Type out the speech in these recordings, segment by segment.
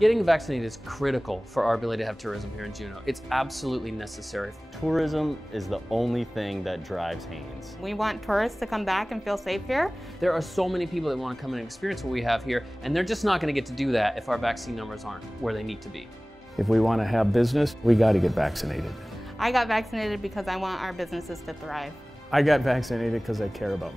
Getting vaccinated is critical for our ability to have tourism here in Juneau. It's absolutely necessary. Tourism is the only thing that drives Haines. We want tourists to come back and feel safe here. There are so many people that want to come and experience what we have here, and they're just not going to get to do that if our vaccine numbers aren't where they need to be. If we want to have business, we got to get vaccinated. I got vaccinated because I want our businesses to thrive. I got vaccinated because I care about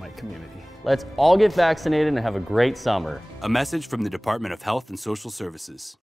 my community. Let's all get vaccinated and have a great summer. A message from the Department of Health and Social Services.